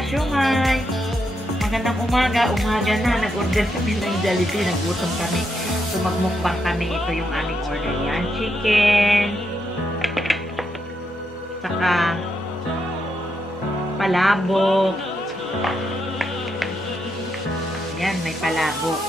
kasyumay. Magandang umaga, umaga na. Nag-order kami ng Jollibee, nagutom kami. So magmukbang kami. Ito yung aming order yan. Chicken. Saka palabok. Yan, may palabok.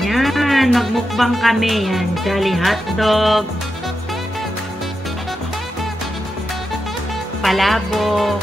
Yan, magmukbang kami. Yan, Jolly Hotdog. Palabok.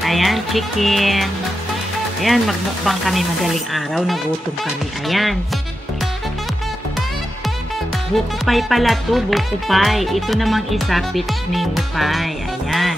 Ayan, chicken. Ayan, magmukbang kami madaling araw. Nagutom kami. Ayan. Bukupay pala to, bukupay. Ito namang isa, peach mango pie. Ayan.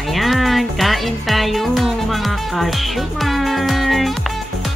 Ayan, kain tayo mga kasyumay.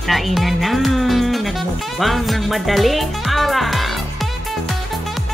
Kainan na. Nagmukbang ng madaling araw.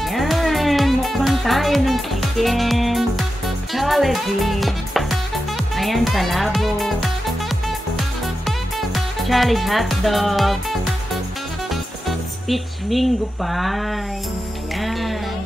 Ayan, mukbang tayo ng chicken. Jollibee. Ayan, salabo. Jolly hotdog. Peach mango pie. Ayan.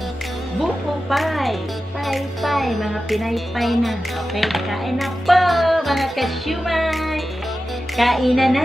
Buko pie. Pie, pie. Mga Pinay pie na. Okay, kain na po, mga kasyumay. Kain na na.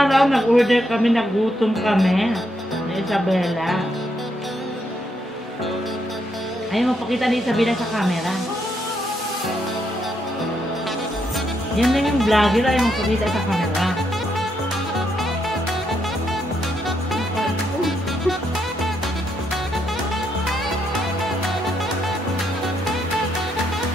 Araw, nag-order kami, nagutom kami. Ni Isabela. Ayaw mapakita ni Isabela sa camera. Yan lang yung vlogger, ayaw mapakita sa camera.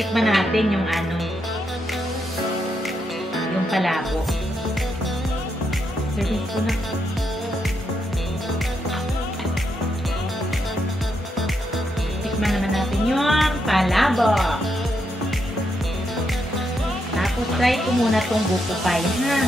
Tikman natin yung ano, yung palabo. Service ko na. Tikman naman natin yung palabo. Tapos try ko muna tong buko pie, ha?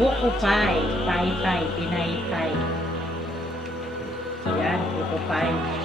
Buko pie. Pie pie. Pinay pie. Yan, buko pie.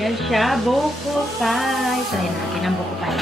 Yan siya, buko pie. Try natin ang buko pie.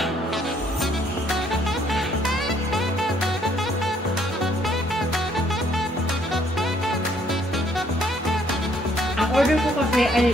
Ang order ko kasi ay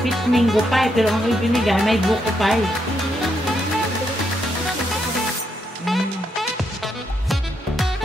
peach mango pie, pero ang ibinigay may buko pie. Mm.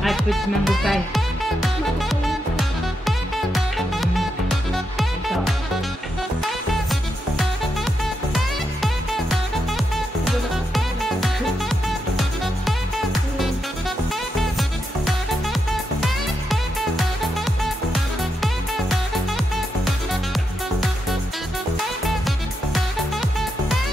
Ay, peach mango pie.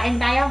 Kain tayo.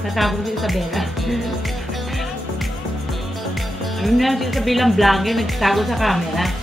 Nagtago si Isabela. Ano na si Isabela ang vlogger, nagtago sa camera.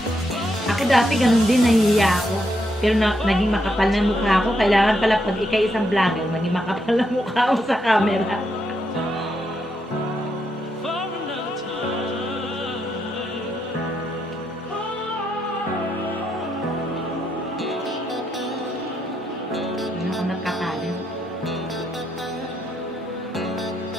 Ako dati ganun din, nahihiya ako. Pero na, naging makapal na mukha ko. Kailangan pala pag ikay isang vlogger, maging makapal na mukha mo sa camera. Hindi ako nagkakalim.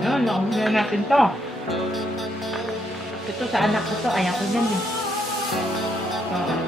Ayun, nakuha na natin to. Ito sa anak ko to, ayaw ko yan eh. Ito, to.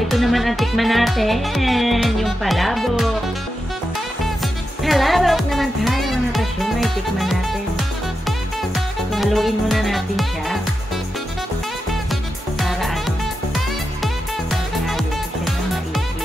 Ito naman ang tikman natin, yung palabok. Palabok naman tayo mga kasyumay, tikman natin. Haluin muna natin siya. Para ano, halo siya ng maigi.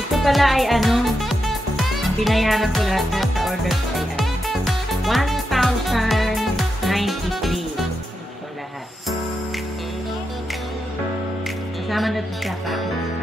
Ito pala ay ano, ang binayaran ko lahat sa order ko ay ano, 1,093. Ito lahat. Kasama na ito siya package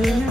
na.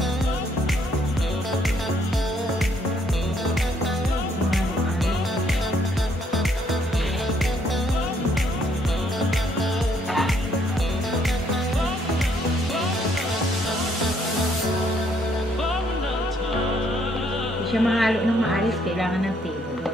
Hindi siya mahalo ng maayos, kailangan ng table.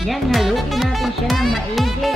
Yan, haluin natin siya ng maigi.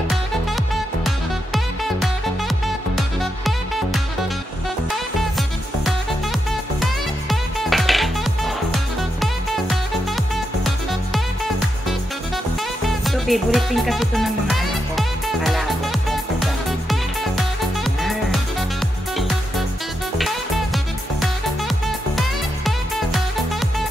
Ito, favorite din kasi ito ng mga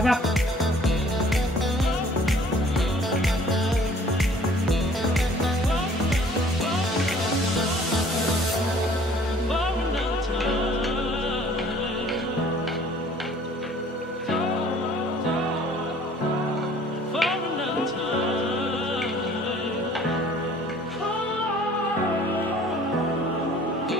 สำหรับ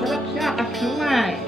สำหรับชาติข้างใหม่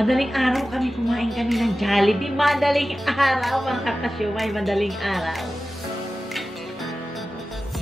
Madaling araw kami kumain kami ng Jollibee. Madaling araw, mga kasyumay, madaling araw.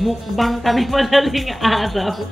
Mukbang kami madaling araw.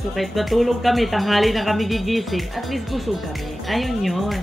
So kahit matulog kami, tanghali na kami gigising, at least busog kami. Ayun yon.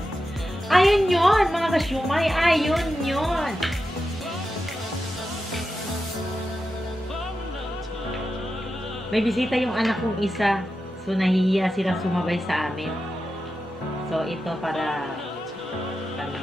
Ayun yon, mga kasyumay. Ayun yon. May bisita yung anak kong isa. So nahihiya silang sumabay sa amin. So ito para ano,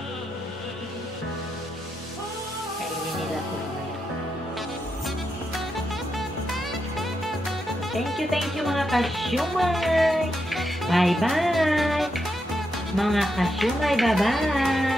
kainin nila mamaya. Thank you, thank you mga kasyumay! Bye-bye! Mga kasyumay, bye-bye!